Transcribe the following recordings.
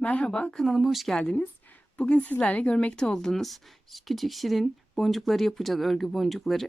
Merhaba, kanalıma hoş geldiniz. Bugün sizlerle görmekte olduğunuz küçük şirin boncukları yapacağız, örgü boncukları.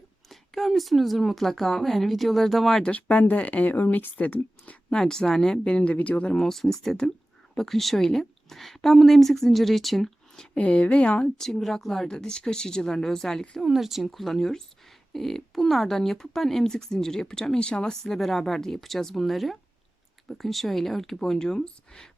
Görmüşsünüzdür mutlaka, yani videoları da vardır. Ben de e, örmek istedim. Nacizane benim de videolarım olsun istedim. Bakın şöyle. Ben bunu emzik zinciri için e, veya çıngıraklarda, diş kaşıyıcılarında özellikle onlar için kullanıyoruz. E, bunlardan yapıp ben emzik zinciri yapacağım. İnşallah sizle beraber de yapacağız bunları. Bakın şöyle örgü boncuğumuz.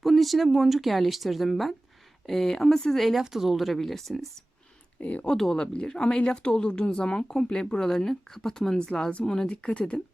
Bunun içine boncuk yerleştirdim ben. Ee, ama siz elyaf da doldurabilirsiniz. Ee, o da olabilir. Ama elyaf doldurduğunuz zaman komple buralarını kapatmanız lazım. Ona dikkat edin.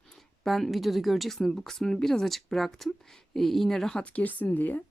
Ben videoda göreceksiniz bu kısmını biraz açık bıraktım. Ee, iğne rahat girsin diye.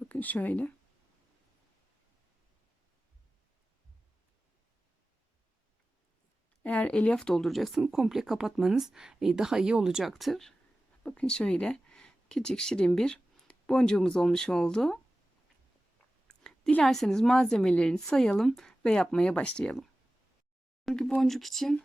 Bakın şöyle. Eğer elyaf dolduracaksın komple kapatmanız e, daha iyi olacaktır. Bakın şöyle küçük şirin bir boncuğumuz olmuş oldu. Dilerseniz malzemelerini sayalım ve yapmaya başlayalım. Örgü boncuk için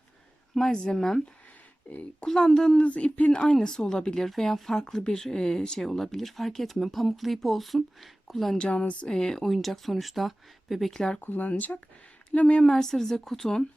malzemem e, kullandığınız ipin aynısı olabilir veya farklı bir e, şey olabilir. Fark etmiyor. Pamuklu ip olsun. Kullanacağınız e, oyuncak sonuçta bebekler kullanacak. Lamia Mercerise Koton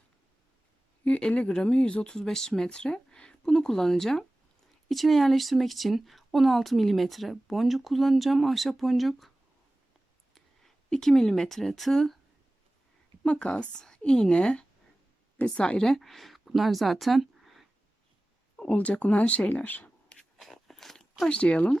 50 gramı 135 metre. Bunu kullanacağım. İçine yerleştirmek için 16 mm boncuk kullanacağım. Ahşap boncuk. 2 mm tığ, makas, iğne vesaire. Bunlar zaten olacak olan şeyler. Başlayalım.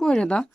Bu arada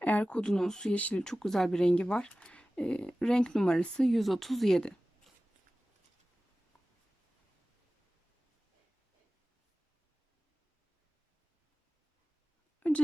eğer kodunuz yeşil çok güzel bir rengi var. E, renk numarası 137.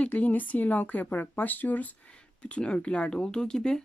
Öncelikle yine sihirli halka yaparak başlıyoruz. Bütün örgülerde olduğu gibi.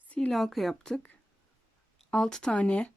Sihirli halka yaptık. 6 tane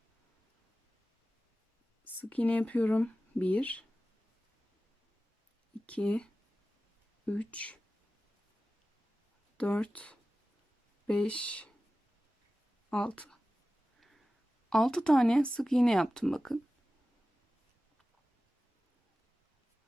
sık iğne yapıyorum. 1 2 3 4 5 6 6 tane sık iğne yaptım bakın.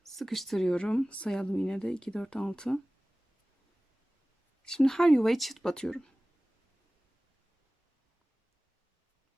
Sıkıştırıyorum. Sayalım yine de 2 4 6. Şimdi her yuvaya çift batıyorum.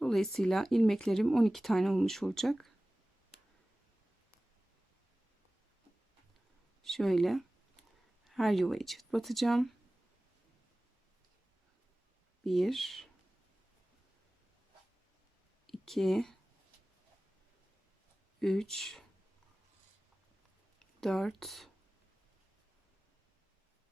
Dolayısıyla ilmeklerim 12 tane olmuş olacak. Şöyle her yuvaya çift batacağım. 1 2 3 4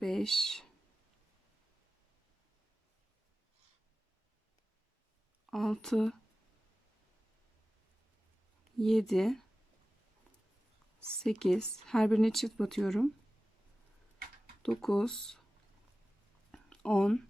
5 6 7 8 her birine çift batıyorum. 9 10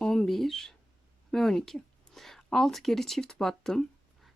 11 ve 12 6 kere çift battım.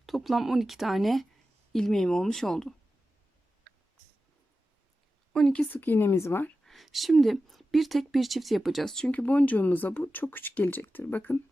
Toplam 12 tane ilmeğim olmuş oldu. 12 sık iğnemiz var. Şimdi bir tek bir çift yapacağız. Çünkü boncuğumuza bu çok küçük gelecektir. Bakın.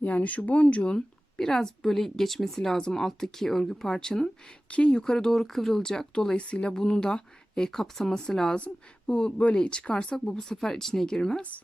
Yani şu boncuğun biraz böyle geçmesi lazım alttaki örgü parçanın ki yukarı doğru kıvrılacak. Dolayısıyla bunu da e, kapsaması lazım. Bu böyle çıkarsak bu bu sefer içine girmez.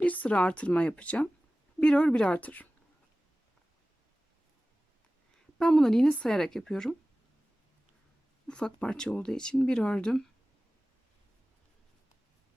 Bir sıra artırma yapacağım. Bir ör bir artır. Ben bunları yine sayarak yapıyorum. Ufak parça olduğu için bir ördüm.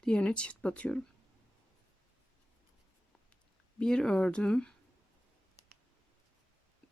Diğerine çift batıyorum. Bir ördüm.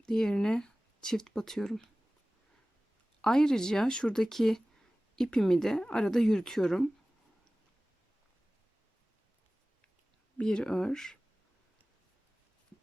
Diğerine çift batıyorum. Ayrıca şuradaki ipimi de arada yürütüyorum. Bir ör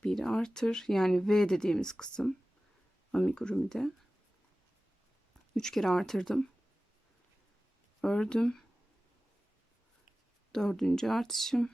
bir artır. Yani V dediğimiz kısım amigurumi'de. 3 kere artırdım. Ördüm. Dördüncü artışım.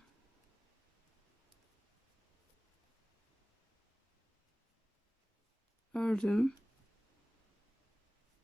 Ördüm.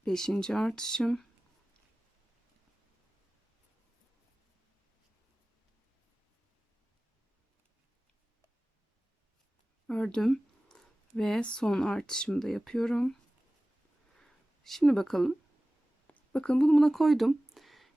Beşinci artışım ördüm Ve son artışımı da yapıyorum. Şimdi bakalım. Bakın bunu buna koydum.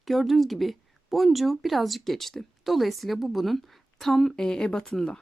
Gördüğünüz gibi boncuğu birazcık geçti. Dolayısıyla bu bunun tam e, ebatında.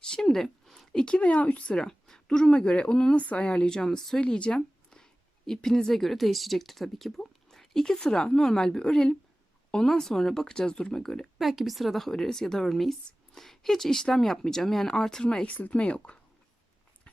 Şimdi 2 veya 3 sıra duruma göre onu nasıl ayarlayacağımızı söyleyeceğim. İpinize göre değişecektir tabii ki bu. 2 sıra normal bir örelim. Ondan sonra bakacağız duruma göre. Belki bir sıra daha öreriz ya da örmeyiz. Hiç işlem yapmayacağım. Yani artırma eksiltme yok.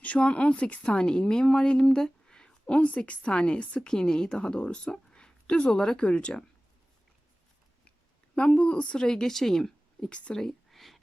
Şu an 18 tane ilmeğim var elimde. 18 tane sık iğneyi daha doğrusu düz olarak öreceğim. Ben bu sırayı geçeyim. İki sırayı.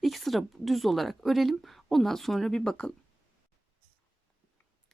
İki sıra düz olarak örelim. Ondan sonra bir bakalım.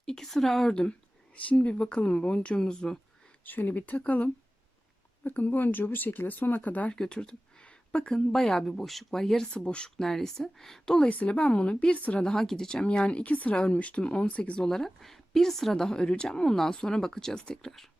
İki sıra ördüm. Şimdi bir bakalım boncuğumuzu şöyle bir takalım. Bakın boncuğu bu şekilde sona kadar götürdüm. Bakın bayağı bir boşluk var. Yarısı boşluk neredeyse. Dolayısıyla ben bunu bir sıra daha gideceğim. Yani iki sıra örmüştüm 18 olarak. Bir sıra daha öreceğim. Ondan sonra bakacağız tekrar.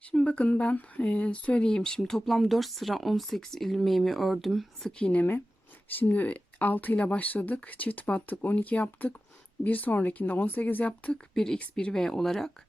Şimdi bakın ben e, söyleyeyim. Şimdi toplam 4 sıra 18 ilmeğimi ördüm. Sık iğnemi. Şimdi 6 ile başladık. Çift battık 12 yaptık. Bir sonrakinde 18 yaptık. 1x1v olarak.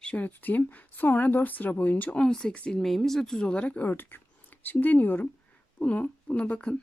Şöyle tutayım. Sonra 4 sıra boyunca 18 ilmeğimizi düz olarak ördük. Şimdi deniyorum. Bunu buna bakın.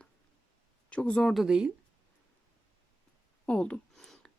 Çok zor da değil. Oldu.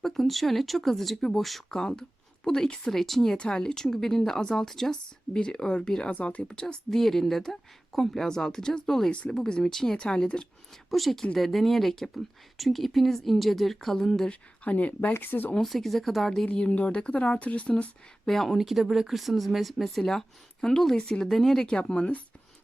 Bakın şöyle çok azıcık bir boşluk kaldı. Bu da iki sıra için yeterli. Çünkü birinde azaltacağız. Bir ör bir azalt yapacağız. Diğerinde de komple azaltacağız. Dolayısıyla bu bizim için yeterlidir. Bu şekilde deneyerek yapın. Çünkü ipiniz incedir, kalındır. Hani belki siz 18'e kadar değil 24'e kadar artırırsınız. Veya 12'de bırakırsınız mesela. Yani dolayısıyla deneyerek yapmanız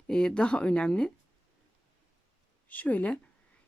daha önemli. Şöyle.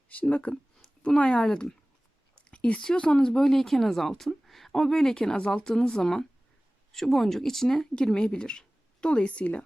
Şimdi bakın. Bunu ayarladım. İstiyorsanız böyleyken azaltın. Ama böyleyken azalttığınız zaman şu boncuk içine girmeyebilir. Dolayısıyla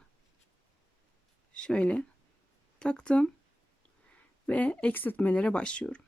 şöyle taktım ve eksiltmelere başlıyorum.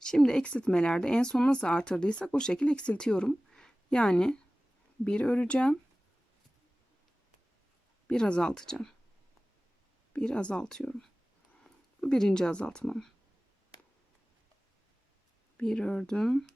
Şimdi eksiltmelerde en son nasıl artırdıysak o şekilde eksiltiyorum. Yani bir öreceğim. Bir azaltacağım. Bir azaltıyorum. Bu birinci azaltmam. Bir ördüm.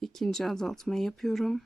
ikinci azaltmayı yapıyorum.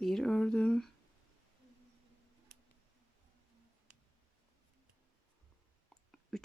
Bir ördüm.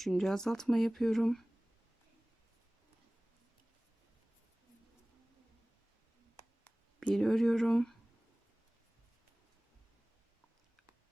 Üçüncü azaltma yapıyorum. Bir örüyorum.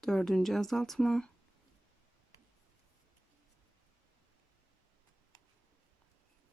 Dördüncü azaltma.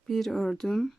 bir ördüm.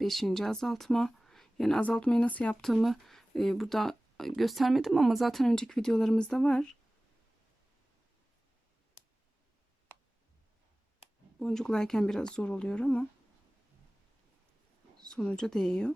Beşinci azaltma. Yani azaltmayı nasıl yaptığımı e, burada göstermedim ama zaten önceki videolarımızda var. Boncuklarken biraz zor oluyor ama sonuca değiyor.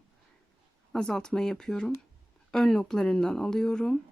Azaltmayı yapıyorum. Ön loblarından alıyorum.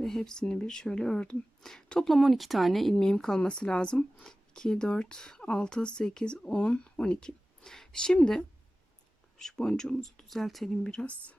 Ve hepsini bir şöyle ördüm. Toplam 12 tane ilmeğim kalması lazım. 2, 4, 6, 8, 10, 12. Şimdi şu boncuğumuzu düzeltelim biraz.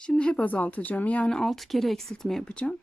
Şimdi hep azaltacağım. Yani 6 kere eksiltme yapacağım.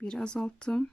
Bir azalttım.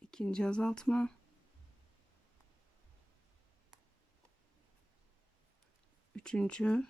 ikinci azaltma üçüncü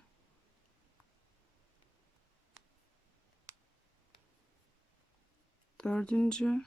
dördüncü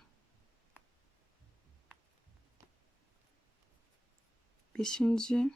beşinci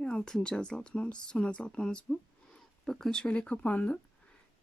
ve altıncı azaltmamız son azaltmamız bu. Bakın şöyle kapandı.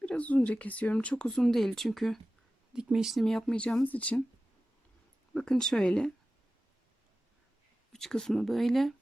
Biraz uzunca kesiyorum. Çok uzun değil çünkü dikme işlemi yapmayacağımız için. Bakın şöyle. Uç kısmı böyle.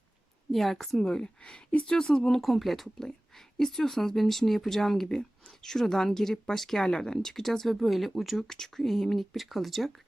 Diğer kısmı böyle. İstiyorsanız bunu komple toplayın. İstiyorsanız benim şimdi yapacağım gibi şuradan girip başka yerlerden çıkacağız ve böyle ucu küçük e, minik bir kalacak.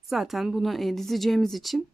Zaten bunu e, dizeceğimiz için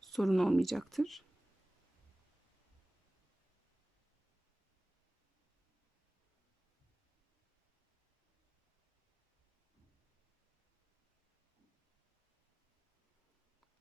sorun olmayacaktır.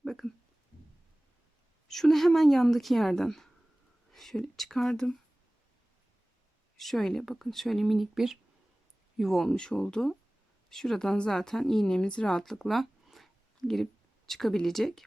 Bakın. Şunu hemen yandaki yerden şöyle çıkardım. Şöyle bakın şöyle minik bir yuva olmuş oldu. Şuradan zaten iğnemiz rahatlıkla girip çıkabilecek.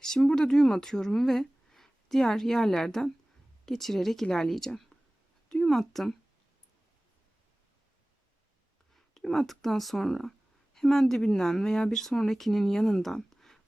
Şimdi burada düğüm atıyorum ve diğer yerlerden geçirerek ilerleyeceğim. Düğüm attım. Düğüm attıktan sonra hemen dibinden veya bir sonrakinin yanından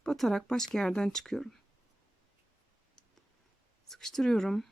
batarak başka yerden çıkıyorum. Sıkıştırıyorum.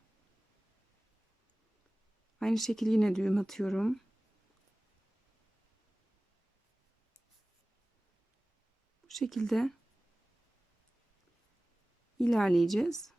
Aynı şekilde yine düğüm atıyorum. Bu şekilde ilerleyeceğiz.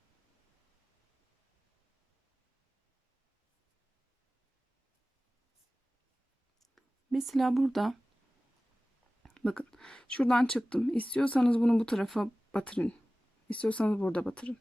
Mesela burada bakın şuradan çıktım. İstiyorsanız bunu bu tarafa batırın. İstiyorsanız burada batırın.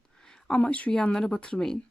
Ama şu yanlara batırmayın.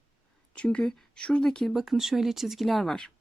Çünkü şuradaki bakın şöyle çizgiler var.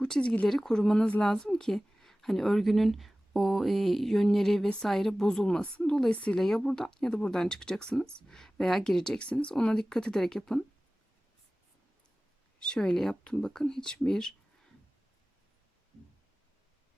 Bu çizgileri korumanız lazım ki hani örgünün o e, yönleri vesaire bozulmasın. Dolayısıyla ya buradan ya da buradan çıkacaksınız veya gireceksiniz. Ona dikkat ederek yapın. Şöyle yaptım bakın hiçbir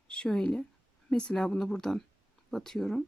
şöyle mesela bunu buradan batıyorum.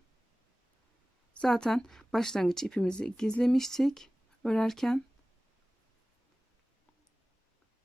Zaten başlangıç ipimizi gizlemiştik örerken.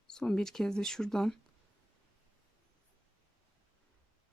Son bir kez de şuradan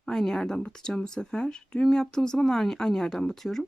aynı yerden batacağım bu sefer. Düğüm yaptığım zaman aynı, aynı yerden batıyorum.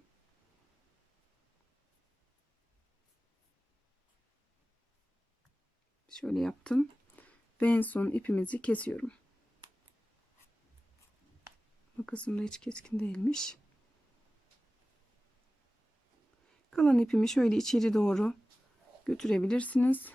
Şöyle yaptım. Ve en son ipimizi kesiyorum. Makasım da hiç keskin değilmiş. Kalan ipimi şöyle içeri doğru götürebilirsiniz.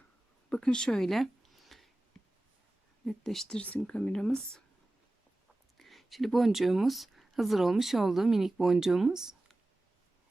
Bakın şöyle netleştirsin kameramız. Şimdi boncuğumuz hazır olmuş oldu. Minik boncuğumuz.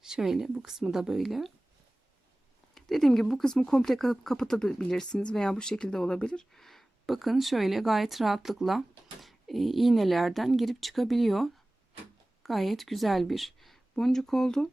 Şöyle bu kısmı da böyle. Dediğim gibi bu kısmı komple kapatabilirsiniz veya bu şekilde olabilir. Bakın şöyle gayet rahatlıkla e, iğnelerden girip çıkabiliyor. Gayet güzel bir boncuk oldu.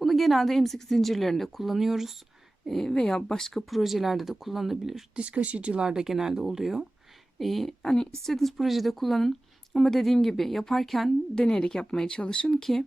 Bunu genelde emzik zincirlerinde kullanıyoruz veya başka projelerde de kullanılabilir. Diş kaşıyıcılarda genelde oluyor. E, hani istediğiniz projede kullanın ama dediğim gibi yaparken deneyerek yapmaya çalışın ki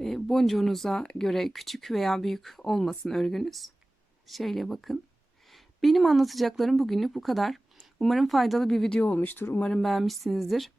e, boncuğunuza göre küçük veya büyük olmasın örgünüz. Şöyle bakın. Benim anlatacaklarım bugünlük bu kadar. Umarım faydalı bir video olmuştur. Umarım beğenmişsinizdir.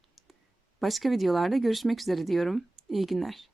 Başka videolarda görüşmek üzere diyorum. İyi günler.